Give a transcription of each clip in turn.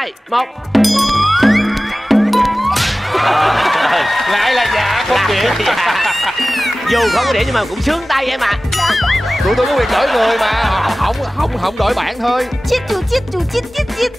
hai một. Lại là dạ không điểm Dạ. dù không có điểm nhưng mà cũng sướng tay em ạ. Tụi tôi có quyền đổi người mà không không không đổi bạn thôi. Chít chú chít chú chít chít chít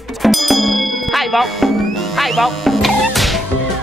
hai một hai một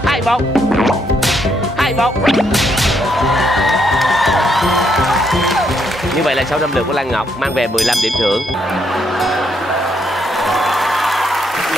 hai một hai một. Như vậy là sau năm lượt của Lan Ngọc mang về 15 điểm thưởng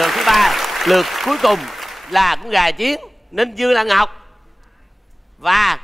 lượt thứ ba lượt cuối cùng là con gà chiến Ninh Dương Lan Ngọc. Và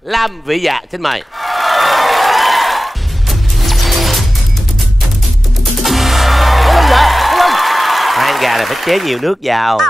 Lam Vĩ Dạ xin mời. Hai con gà này phải chế nhiều nước vào.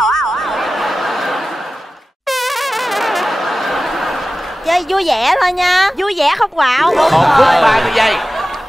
Chơi vui vẻ thôi nha. Vui vẻ không quạo. Một phút ba mươi giây.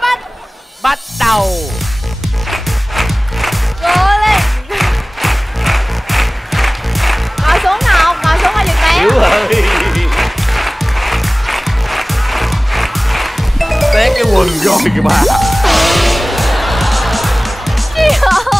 Bắt. Bắt đầu béo ơi té cái quần rồi kìa bà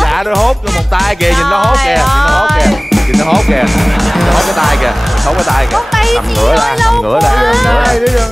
dạ nó hốt vô một tay kìa nhìn nó hốt kìa nhìn nó hốt kìa nhìn nó hốt kìa nhìn nó hốt cái tay kìa hốt cái tay kìa. Nằm ngửa ra nằm ngửa ra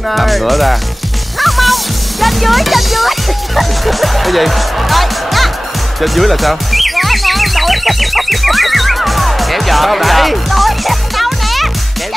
nằm ngửa ra. không không trên dưới trên dưới. Cái gì? Rồi đó trên dưới là sao? Nè nè đổi kéo giò đổi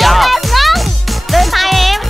em ngân đưa tay em.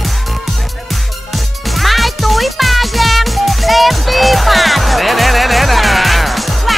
Mai túi ba giang đem đi mà nè nè nè nè nè.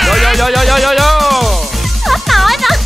Vô vô vô vô vô vô vô. Hết nổi nữa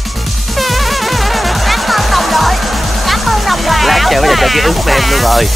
cảm ơn đồng đội. Cảm ơn đồng đội lát chờ bây giờ cho cái ướp em luôn rồi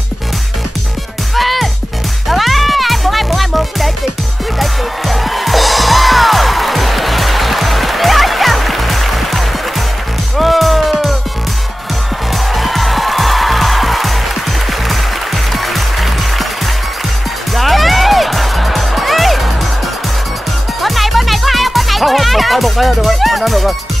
một tay một tay là được rồi. Anh đang được rồi.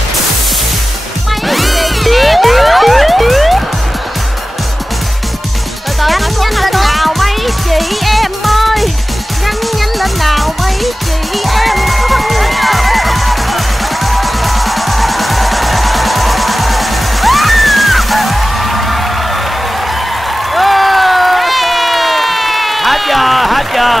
Giờ.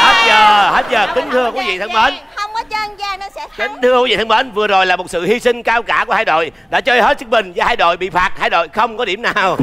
Hết giờ hết giờ. Kính thưa quý vị thân mến. Không có chân gian nó sẽ thắng. kính thưa quý vị thân mến vừa rồi là một sự hy sinh cao cả của hai đội đã chơi hết sức mình và hai đội bị phạt. Hai đội không có điểm nào.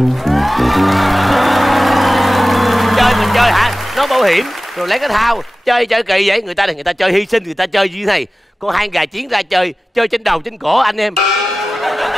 Chơi mình chơi hả? Nó bảo hiểm rồi lấy cái thao. Chơi chơi kỳ vậy. Người ta người ta chơi hy sinh người ta chơi như thế này. Con hai gà chiến ra chơi chơi trên đầu trên cổ anh em.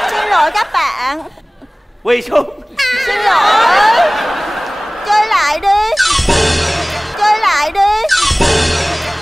Xin lỗi các bạn. Quỳ xuống. Xin lỗi. Chơi lại đi lại đi.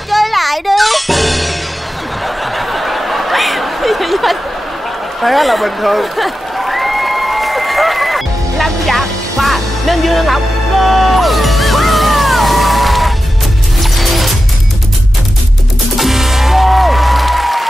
Chơi lại đi. Té là bình thường. Lam dạ và Ninh Dương Ngọc. Go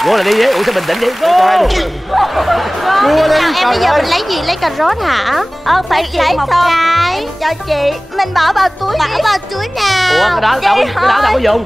Go là đi với, ủa sao bình tĩnh đi Go Đua lên nào em bây giờ ơi. mình lấy gì? Lấy cà rốt hả? Ờ phải lấy một cái. Cho chị. Mình bỏ vào túi bỏ vào túi nào. Ủa cái đó đâu, cái đó đâu có dùng.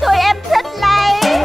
Tụi em thích lấy.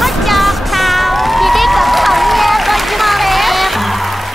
Có cho thao chị đi cẩn thận nha. Coi chứ em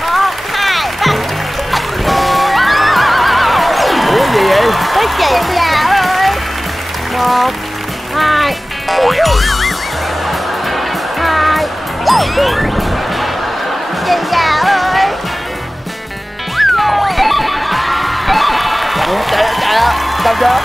một hai ba. Ủa gì vậy? Với chị già ơi. Một hai hai chị già ơi. Trời ơi, trời ơi sao chưa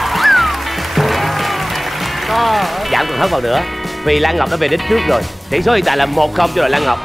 Giảm còn hết vào nữa. Vì Lan Ngọc đã về đích trước rồi. Tỷ số hiện tại là 1-0 cho đội Lan Ngọc.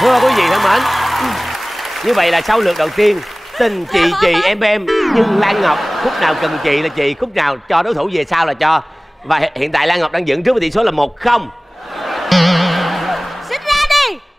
Thưa quý vị thân mến Như vậy là sau lượt đầu tiên Tình chị chị em em Nhưng Lan Ngọc khúc nào cần chị là chị Khúc nào cho đối thủ về sau là cho. Và hi- hiện tại Lan Ngọc đang dẫn trước với tỷ số là 1-0 xích ra đi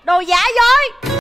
đồ giả dối!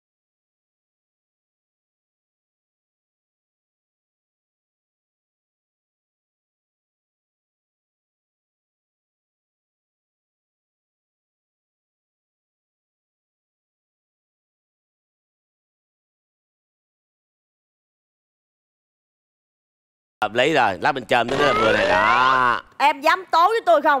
Hợp lý rồi lát mình chồm tới là vừa này đó. Em dám tố với tôi không?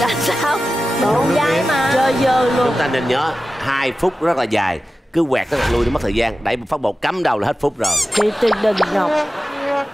Là sao? Đồ dai mà. Chơi dơ luôn. Chúng ta nên nhớ hai phút rất là dài. Cứ quẹt tới lui để mất thời gian. Đẩy một phát bột cắm đầu là hết phút rồi. Chị đừng đừng ngọc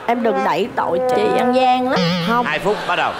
em đừng đẩy tội chị. Ăn gian lắm. Không. Hai phút bắt đầu.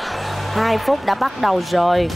Hai phút đã bắt đầu rồi.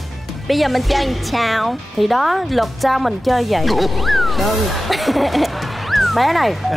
Bây giờ mình chơi làm sao? Thì đó luật sao mình chơi vậy? Đơn bé này.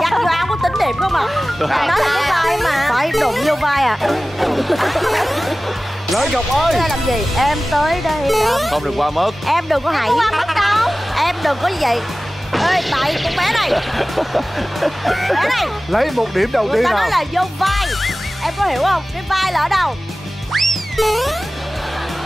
Dắt vô áo có tính đẹp không à nó là cái vai mà. Phải đụng vô vai à Lợi Ngọc ơi. Đây làm gì? Em tới đây làm không được qua mất. Em đừng có hãy mất đâu. em đừng có như vậy. Ê tại con bé này. Bé này. Lấy một điểm đầu người tiên ta nói là vô vai. Em có hiểu không? Cái vai là ở đâu?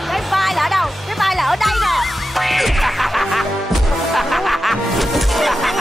Cái vai là ở đâu? Cái vai là ở đây nè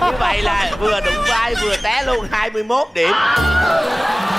như vậy là vừa đụng vai vừa té luôn 21 điểm.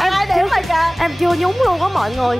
Em ai điểm mà kìa. em chưa nhúng luôn á mọi người.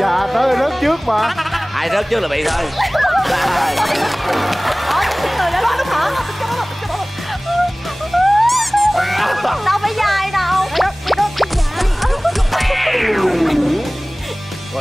Dạ tới rớt trước mà. Ai rớt trước là bị thôi. Rồi.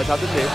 sao tính điểm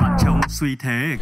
Bạn chồng suy thế.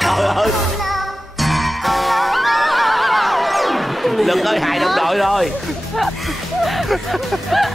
trời ơi lực ơi hại đồng đội rồi.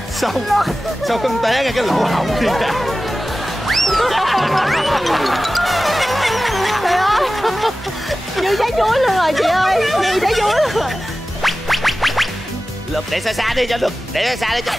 Sao sao không té ngay cái lỗ hổng thì ra? Trời ơi. Như trái chuối luôn rồi chị ơi. Như trái chuối luôn rồi. Lực để xa xa đi cho lực. Để xa xa đi cho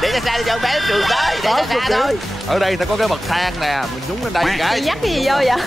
để xa xa đi cho bé trường tới. Để xa xa thôi. Ở đây ta có cái bậc thang nè mình nhúng lên đây một cái. Dắt cái gì vô vậy?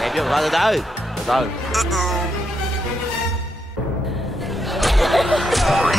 Đẹp chưa? Từ từ từ từ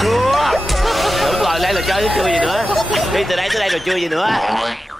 đúng rồi đây là chơi chứ chưa gì nữa. Đi từ đây tới đây rồi chưa gì nữa.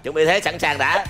Chuẩn bị thế sẵn sàng đã.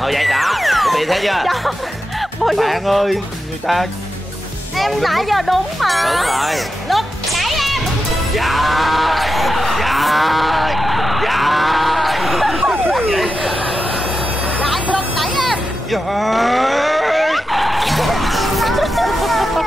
Ngồi dậy đó chuẩn bị thế chưa? Bạn ơi người ta em nãy giờ đúng mà. Đúng rồi. Lúc đẩy em. Dạ. Dạ. Dạ. Lại lúc đẩy em. Chỉ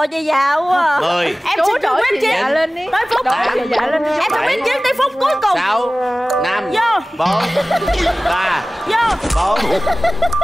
tội chị già quá à. mười em xin được quyết chiến lên đi. Tới phút. Tám. dạ lên đi. em sẽ quyết chiến tới phút cuối cùng. Sáu năm Vô. bốn ba vô. bốn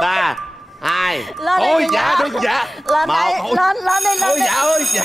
ba hai. Lên ôi đi dạ đừng dạ. Lên Một. đây lên lên đi lên ôi dạ ơi dạ.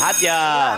Hết giờ.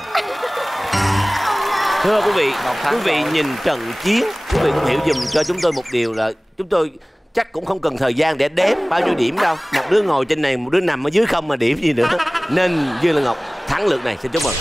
Thưa quý vị quý vị nhìn trận chiến. Quý vị cũng hiểu dùm cho chúng tôi một điều là chúng tôi chắc cũng không cần thời gian để đếm bao nhiêu điểm đâu. Một đứa ngồi trên này một đứa nằm ở dưới không mà điểm gì nữa. Nên dương lan ngọc thắng lượt này. Xin chúc mừng.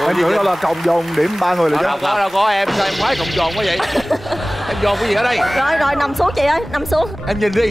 Em tưởng đâu là cộng dồn điểm ba người là đâu chứ có đâu có. Em sao em khoái cộng tròn quá vậy? Em dồn cái gì ở đây? Rồi rồi nằm xuống chị ơi nằm xuống. Em nhìn đi.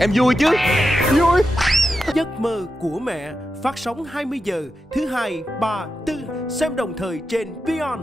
Em vui chứ. Vui. Giấc mơ của mẹ phát sóng 20 giờ thứ hai, ba, tư xem đồng thời trên Beyond